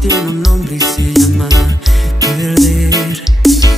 tiene un nombre y se llama perder.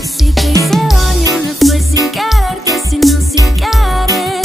Si te hice daño, no fue sin quererte, sino sin querer.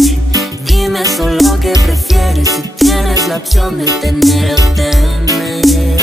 Dime solo que prefieres si tienes la opción de tener o temer.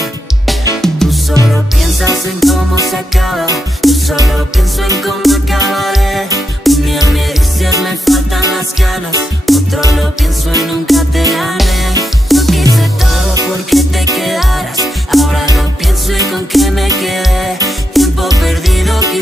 Tú solo piensas en cómo se acaba, yo solo pienso en cómo acabaré. Un día me dices me faltan las ganas, otro lo pienso en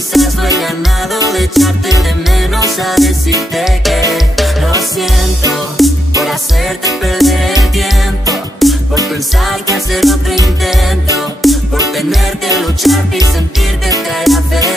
quizás no he ganado de echarte de menos a decirte que lo siento por hacerte perder el tiempo, por pensar que hacer otro intento, por tener que luchar y sentirte caer a fe.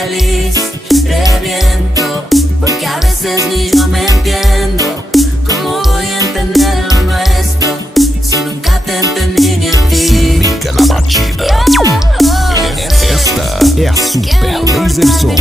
Jefferson.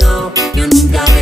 You need.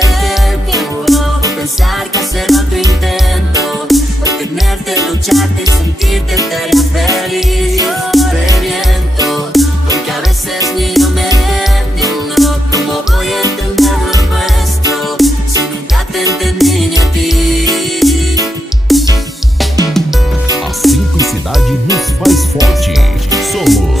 Somos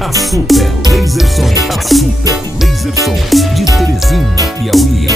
a Super Laser Som. A Super Laser Som de Teresina, Piauí.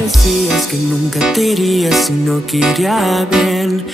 Decías que nunca teria se não queria bem.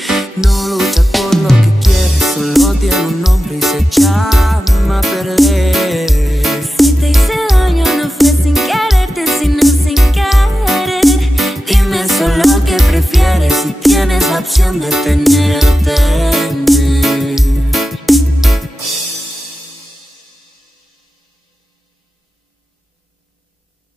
opción de tenerte.